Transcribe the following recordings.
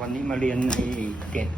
วันนี้มาเรียนไอ้เกต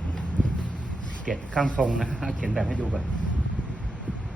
เกตข้างทรงนะเขียนแบบให้ดูก่อน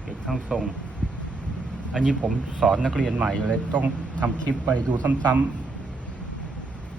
เกตข้างทรง อันนี้ผมสอนนักเรียนใหม่เลย ต้องทำคลิปไปดูซ้ำ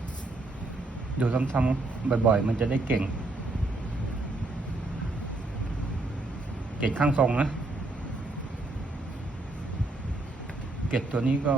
ๆดูซ้ำๆบ่อย ๆ มันจะได้เก่ง เกตข้างทรงนะเกตตัวนี้ก็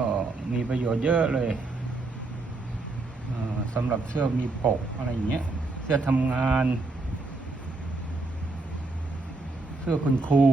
มีประโยชน์เยอะเลย สำหรับเสื้อมีปกอะไรอย่างเงี้ย เสื้อทำงาน เสื้อคุณครู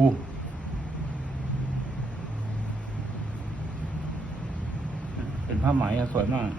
เป็นผ้าไหมสวยมาก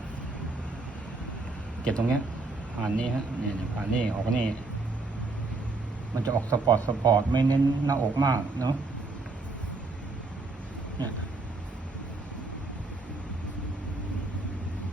เก็บตรงเนี้ยผ่านนี่ฮะเนี่ยเนี่ยผ่านนี่ออกนี่มันจะออกสปอร์ตสปอร์ตไม่เน้นหน้าอกมากเนาะเนี่ย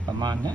ประมาณเนี้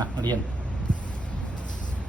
นักเรียน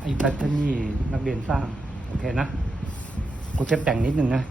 ไอ้แพทเทิร์นนี่นักเรียนสร้าง โอเคนะกูเทปแต่งนิดนึงนะ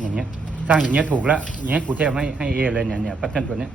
อย่างเงี้ย สร้างอย่างเงี้ยถูกแล้วอย่างเงี้ยกูเทปให้ให้เอเลยเนี่ยเนี่ยแพทเทิร์นตัวเนี้ย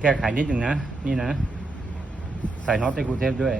แก้ไขนิดนึงนะนี่นะใส่น็อตให้กูเทปด้วย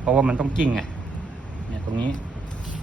เพราะว่ามันต้องกิ้งไงเนี่ยตรงนี้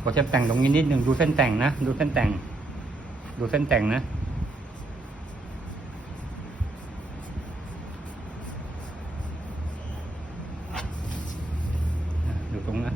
กูเทปแต่งตรงนี้นิดนึงดูเส้นแต่งนะดูเส้นแต่ง ดูเส้นแต่งนะ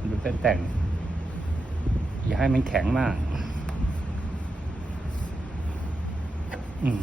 ดู แต่ง อย่าให้มันแข็งมาก อืม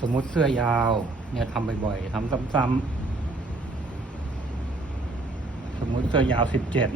สมมติเสื้อยาว เนี่ยทำบ่อยๆทำซ้ำๆสมมติเสื้อยาวสิบเจ็ด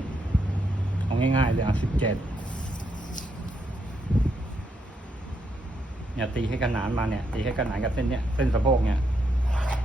เอาง่ายๆเลยอะสิบเจ็ดเนี่ยตีให้ขนานมาเนี่ยตีให้ขนานกับเส้นเนี้ยเส้นสะโพกเนี่ย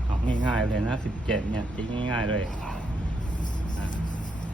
เอาง่ายๆเลยนะสิบเจ็ดเนี่ยตีง่ายๆเลย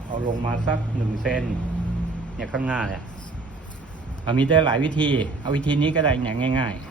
เอาลงมาสักหนึ่งเซนเนี่ยข้างหน้าเนี่ยมันมีได้หลายวิธี เอาวิธีนี้ก็ได้เนี่ยง่าย ๆ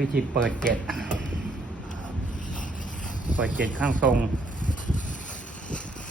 วิธีเปิดเกตเปิดเกตข้างทรง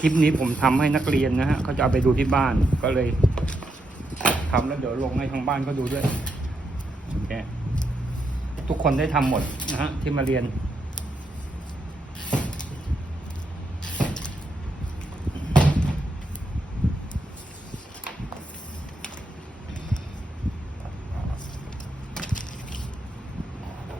คลิปนี้ผมทำให้นักเรียนนะฮะเขาจะเอาไปดูที่บ้าน ก็เลยทำแล้วเดี๋ยวลงให้ทางบ้านเขาดูด้วยโอเคทุกคนได้ทำหมดนะฮะที่มาเรียน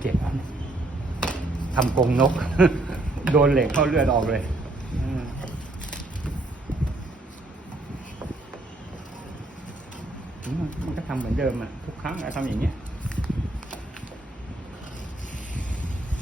เก็บทำกรงนก โดนเหล็กเข้าเลือดออกเลยอืมอืมมันก็ทำเหมือนเดิมอะทุกครั้งอะทำอย่างเงี้ย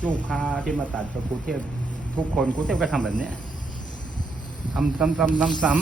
ลูกค้าที่มาตัดกับครูเทพทุกคนครูเทพก็ทำแบบเนี้ยทำซ้ำๆซ้ำซ้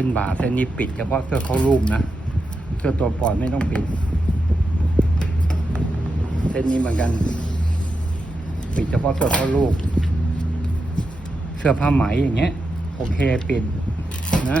ส้นบ่าเส้นนี้ปิดเฉพาะเสื้อเข้ารูปนะ เสื้อตัวปอดไม่ต้องปิด เส้นนี้เหมือนกัน ปิดเฉพาะเสื้อเข้ารูป เสื้อผ้าไหมอย่างเงี้ยโอเคปิดนะ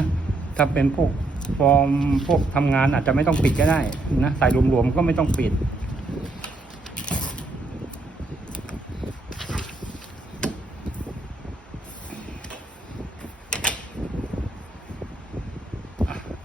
ถ้าเป็นพวกฟอร์มพวกทำงานอาจจะไม่ต้องปิดก็ได้นะใส่รวมๆก็ไม่ต้องปิด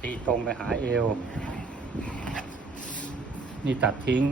ตีตรงไปหาเอว นี่ตัดทิ้ง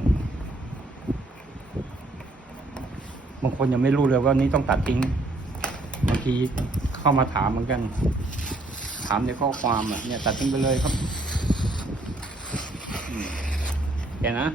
บางคนยังไม่รู้เลยว่านี่ต้องตัดทิ้ง บางทีเข้ามาถามเหมือนกัน ถามในข้อความอะเนี่ยตัดทิ้งไปเลยครับอืมแกนะ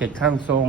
เกตข้างทรง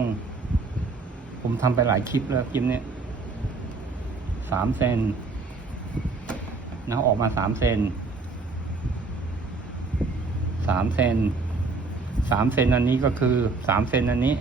ผมทำไปหลายคลิปแล้วคลิปเนี้ยสามเซนนะออกมาสามเซนสามเซนสามเซนอันนี้ก็คือสามเซนอันนี้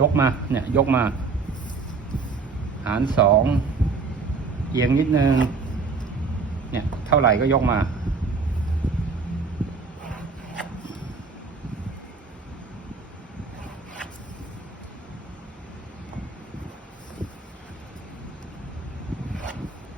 ยกมาเนี่ย ยกมา หารสองเอียงนิดนึง เนี่ย เท่าไหร่ก็ยกมา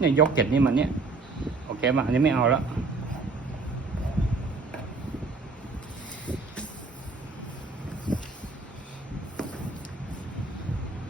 เนี่ยยกเก็ดนี่มันเนี่ย โอเคมาอันนี้ไม่เอาแล้ว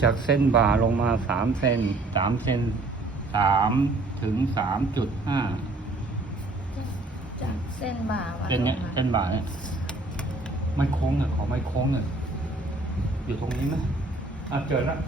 จากเส้นบ่าลงมาสามเซนสามเซนสามถึงสามจุดห้าจากเส้นบ่าวัดเส้นเนี้ยลงมาเส้นบ่าเนี่ยไม่โค้งเนี่ยขอไม่โค้งเนี่ยอยู่ตรงนี้ไหมอะเจอแล้ว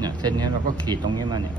เนี่ยเส้นเนี้ยเรา ก็ขีดตรงนี้มาเนี่ย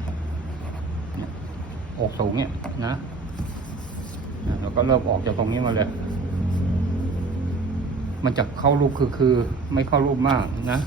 อกสูงเนี่ยนะเนี่ยเราก็เริ่มออกจากตรงนี้มาเลย มันจะเข้ารูปคือคือ ไม่เข้ารูปมากนะ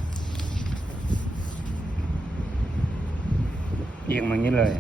เอียงมาอย่างนี้เลย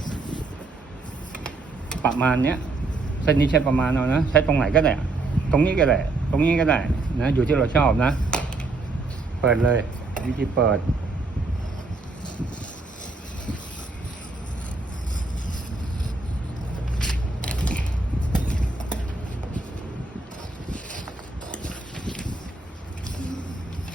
ประมาณเนี้ยเส้นนี้ใช้ประมาณเอานะใช้ตรงไหนก็ได้ตรงนี้ก็ได้ตรงนี้ก็ได้นะอยู่ที่เราชอบนะ เปิดเลยวิธีเปิด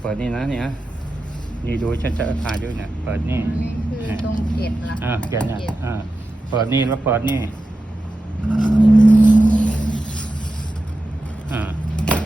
เปิดนี่นะเนี่ยนี่ดูฉันจะถ่ายด้วยเนี่ยเปิดนี่อันนี้คือตรงเกล็ดละอ่าเปลี่ยนเนี่ยตรงกล็ดอ่าเปิดนี่แล้วเปิดนี่อ่า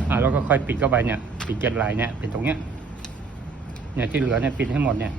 อ่าแล้วก็ค่อยปิดเข้าไปเนี่ย ปิดเกล็ดลายเนี่ยปิดตรงเนี้ยเนี่ยที่เหลือเนี่ยปิดให้หมดเนี่ย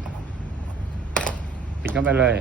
ปิดเข้าไปเลย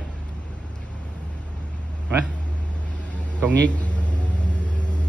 เห็นไหมตรงนี้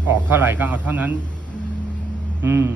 ออกเท่าไหร่ก็เอาเท่านั้น อืม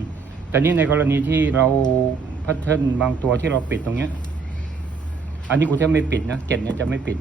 แต่นี่ในกรณีที่เราพัฒเทิร์นบางตัวที่เราปิดตรงเนี้ย อันนี้กูจะไม่ปิดนะเก็ดเนี่ยจะไม่ปิด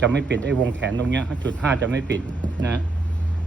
จะไม่ปิดไอ้วงแขนตรงเนี้ยจุดห้าจะไม่ปิดนะ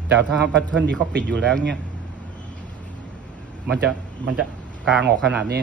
แต่ถ้าพัฒเทิร์นที่เขาปิดอยู่แล้วเนี้ยมันจะมันจะกลางออกขนาดนี้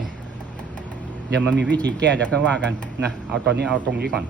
เดี๋ยวมันมีวิธีแก้จะค่อยว่ากันนะ เอาตอนนี้เอาตรงนี้ก่อน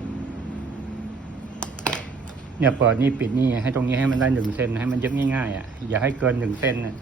เนี่ยเปิดนี่ปิดนี่ให้ตรงนี้ให้มันได้หนึ่งเซนให้มันเย็บง่ายๆอะอย่าให้เกินหนึ่งเซนนะ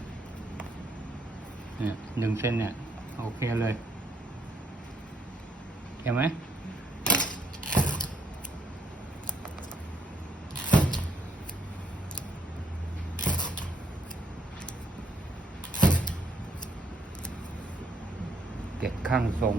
เนี่ยหนึ่งเซนเนี่ย โอเคเลยเห็นไหมเก็บข้างทรง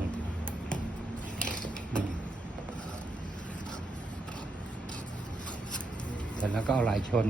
เสร็จแล้วก็เอาไหลชน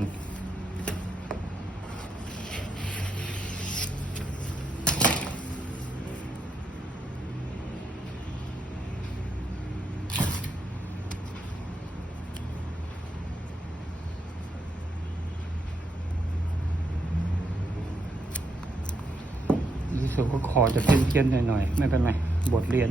คอจะเพี้ยนๆหน่อยๆ ไม่เป็นไร บทเรียน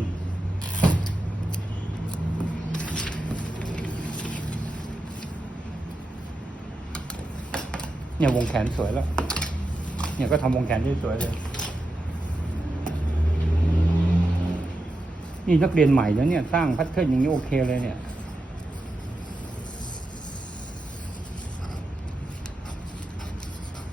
เนี่ยวงแขนสวยแล้ว เนี่ยก็ทำวงแขนได้สวยเลย นี่นักเรียนใหม่แล้วเนี่ย สร้างพัฒเทิร์นอย่างนี้โอเคเลยเนี่ย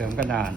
ริมกระดาน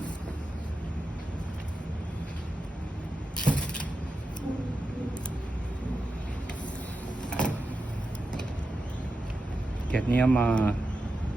เกล็ดเนี้ยมา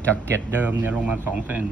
จากเกล็ดเดิมเนี่ยลงมาสองเซน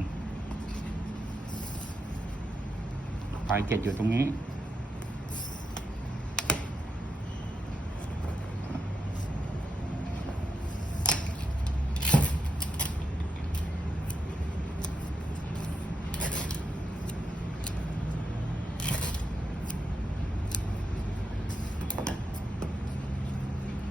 ปลายเกล็ดอยู่ตรงนี้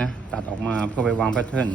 นะตัดออกมาเพื่อไปวางแพทเทิร์น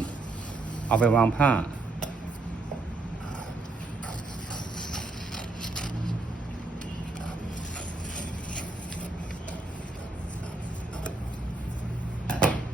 เอาไปวางผ้า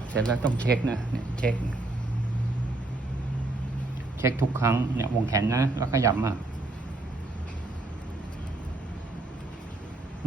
เสร็จแล้วต้องเช็คนะเนี่ยเช็ค เช็คทุกครั้งเนี่ยวงแขนนะ แล้วขยับมา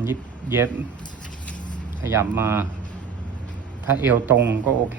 ยิบเย็บขยับมา ถ้าเอวตรงก็โอเค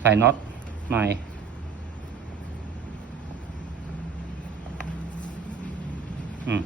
ใส่น็อตใหม่อืม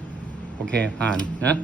โอเคผ่านนะ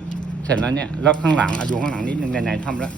เสร็จแล้วเนี่ย แล้วข้างหลังอะดูข้างหลังนิดนึงไหนๆทำแล้ว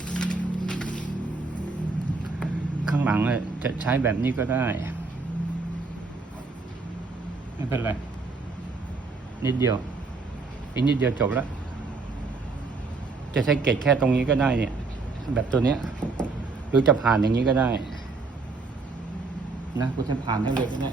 ข้างหลังจะใช้แบบนี้ก็ได้ ไม่เป็นไร นิดเดียว อีกนิดเดียวจบแล้ว จะใช้เกจแค่ตรงนี้ก็ได้เนี่ย แบบตัวเนี้ย หรือจะผ่านอย่างนี้ก็ได้ นะกูจะผ่านให้เลยก็ได้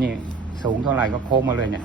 นี่สูงเท่าไหร่ก็โค้งมาเลยเนี่ย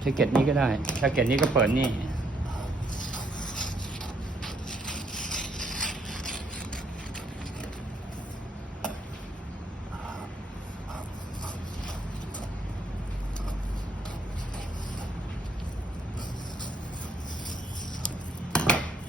ใช้เก็ตนี้ก็ได้ถ้าเก็ตนี้ก็เปิดนี่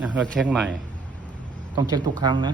นะเราเช็คใหม่ ต้องเช็คทุกครั้งนะ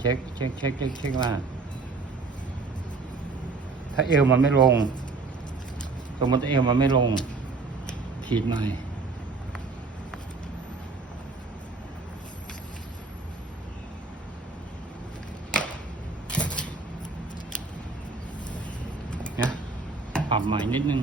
เช็คเช็คเช็คเช็คเช็คว่า ถ้าเอวมันไม่ลง สมมติเอวมันไม่ลง ขีดใหม่นะปรับใหม่นิดนึง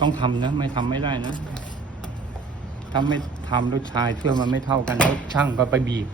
ต้องทำนะ ไม่ทำไม่ได้นะ ถ้าไม่ทำแล้วชายเสื้อมันไม่เท่ากันแล้วช่างก็ไปบีบ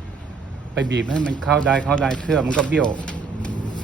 ไปบีบให้มันเข้าได้เข้าได้เสื้อมันก็เบี้ยว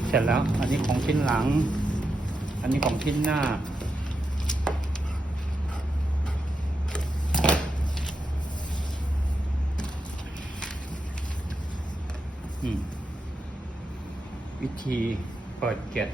เสร็จแล้ว อันนี้ของชิ้นหลัง อันนี้ของชิ้นหน้า วิธีเปิดเก็ต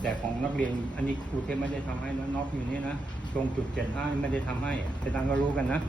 แต่ของนักเรียนอันนี้ครูเทพไม่ได้ทำให้นะน็อกอยู่นี่นะ ตรงจุดเจ็ดห้าไม่ได้ทำให้แต่ตังก็รู้กันนะ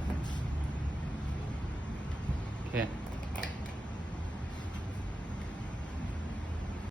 โอเค